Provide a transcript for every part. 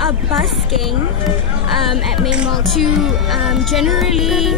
are busking um, at Main Mall to um, generally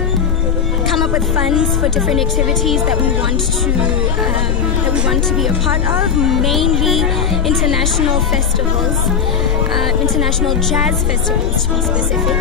come up with funds for different activities that we want to um, that we want to be a part of, mainly international festivals, uh, international jazz festivals to be specific,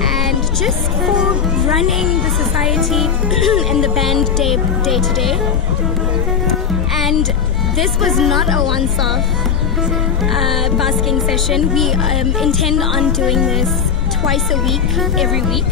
and just for running the society and the band day day to day. And this was not a once-off uh, busking session. We um, intend on doing this twice a week, every week.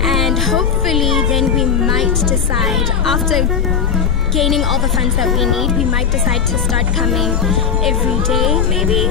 And hopefully then we might decide after gaining all the funds that we need, we might decide to start coming every day maybe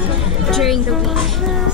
during the week.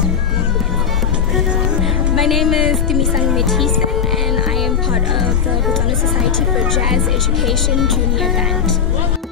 My name is Timisang Metisen and I am part of the Botswana Society for Jazz Education Junior Band.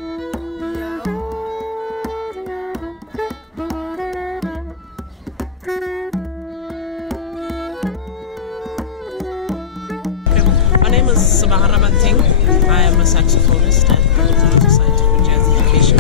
Name is Sabahara Banting. I am a saxophonist at the Botswana Society for Jazz Education.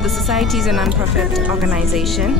The Society is a non-profit organization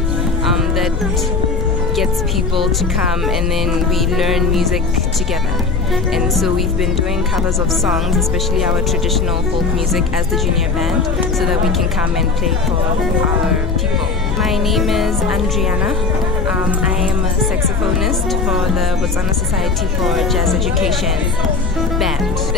um, that gets people to come and then we learn music together. And so we've been doing covers of songs, especially our traditional folk music as the junior band, so that we can come and play for our people. My name is Andriana. Saxophonist for the Botswana Society for Jazz Education.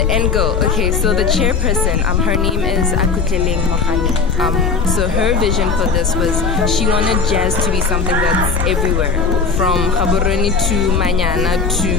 The end goal, okay, so the chairperson, um, her name is Akutleleng Mohani. Um, so her vision for this was she wanted jazz to be something that's everywhere, from Gaborone to Manyana to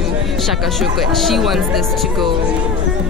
Shakashoka. She wants this to go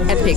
epic,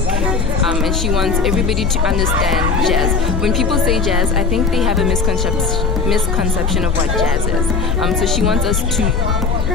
um, and she wants everybody to understand jazz. When people say jazz, I think they have a misconception misconception of what jazz is. Um, so she wants us to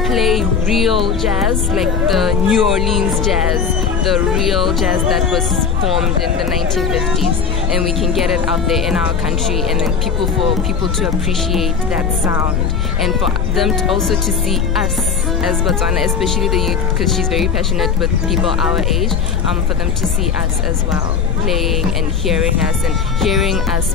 play real jazz, like the New Orleans jazz, the real jazz that was formed in the 1950s, and we can get it out there in our country, and then people for people to appreciate that sound, and for them to also to see us as Botswana, especially the youth, because she's very passionate with people our age, um, for them to see us as well, playing and hearing us, and hearing us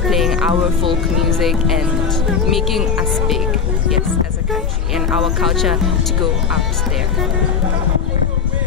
playing our folk music and making us big, yes, as a country, and our culture to go out there.